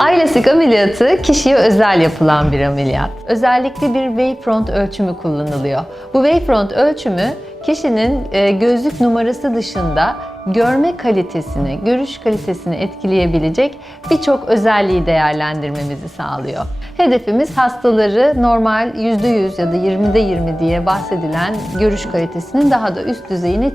Ailesik ameliyatı kişiye özel yapılan bir ameliyat. Özellikle bir wavefront ölçümü kullanılıyor. Bu wavefront ölçümü kişinin e, gözlük numarası dışında görme kalitesini, görüş kalitesini etkileyebilecek birçok özelliği değerlendirmemizi sağlıyor. Hedefimiz hastaları normal %100 ya da 20'de 20 diye bahsedilen görüş kalitesinin daha da üst düzeyine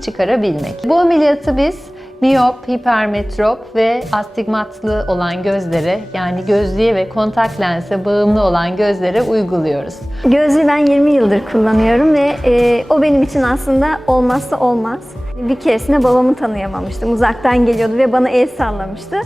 çıkarabilmek. Bu ameliyatı biz miyop, hipermetrop ve astigmatlı olan gözlere yani gözlüğe ve kontak lense bağımlı olan gözlere uyguluyoruz. Gözlüğü ben 20 yıldır kullanıyorum ve e, o benim için aslında olmazsa olmaz. Bir keresinde babamı tanıyamamıştım. Uzaktan geliyordu ve bana el sallamıştı.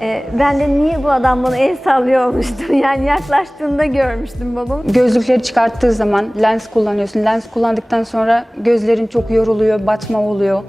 E, ben de niye bu adam bana el sallıyor olmuştum. Yani yaklaştığında görmüştüm babamı. Gözlükleri çıkarttığı zaman lens kullanıyorsun. Lens kullandıktan sonra gözlerin çok yoruluyor, batma oluyor.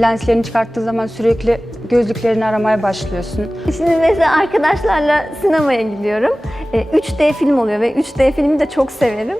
Lenslerini çıkarttığı zaman sürekli gözlüklerini aramaya başlıyorsun. Şimdi mesela arkadaşlarla sinemaya gidiyorum. E, 3D film oluyor ve 3D filmi de çok severim.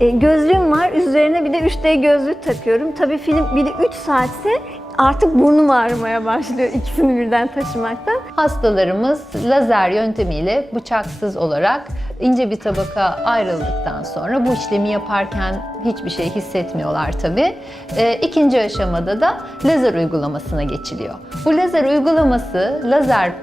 E, gözlüğüm var, üzerine bir de 3D gözlük takıyorum. Tabii film bir de 3 saatse artık burnum ağrımaya başlıyor ikisini birden taşımaktan. Hastalarımız lazer yöntemiyle bıçaksız olarak ince bir tabaka ayrıldıktan sonra bu işlemi yaparken hiçbir şey hissetmiyorlar tabii. Ee, ikinci aşamada da lazer uygulamasına geçiliyor. Bu lazer uygulaması, lazer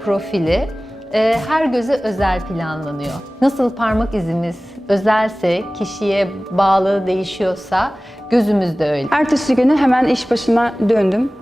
profili e, her göze özel planlanıyor. Nasıl parmak izimiz özelse, kişiye bağlı değişiyorsa gözümüz de öyle. Ertesi günü hemen iş başıma döndüm.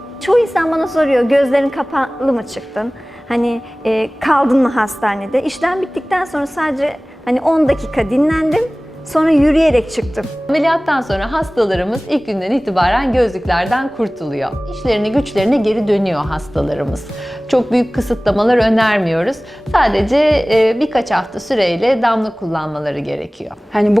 Çoğu insan bana soruyor, gözlerin kapalı mı çıktın? Hani e, kaldın mı hastanede? İşlem bittikten sonra sadece hani 10 dakika dinlendim. Sonra yürüyerek çıktım. Ameliyattan sonra hastalarımız ilk günden itibaren gözlüklerden kurtuluyor. İşlerine güçlerine geri dönüyor hastalarımız. Çok büyük kısıtlamalar önermiyoruz. Sadece e, birkaç hafta süreyle damla kullanmaları gerekiyor. Hani bu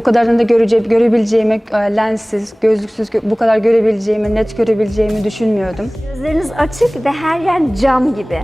kadarını da görece, görebileceğimi, e, lenssiz, gözlüksüz gö- bu kadar görebileceğimi, net görebileceğimi düşünmüyordum. Gözleriniz açık ve her yer cam gibi.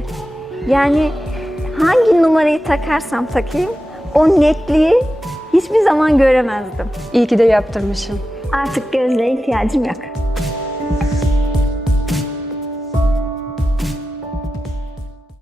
Yani hangi numarayı takarsam takayım o netliği hiçbir zaman göremezdim. İyi ki de yaptırmışım. Artık gözlüğe ihtiyacım yok.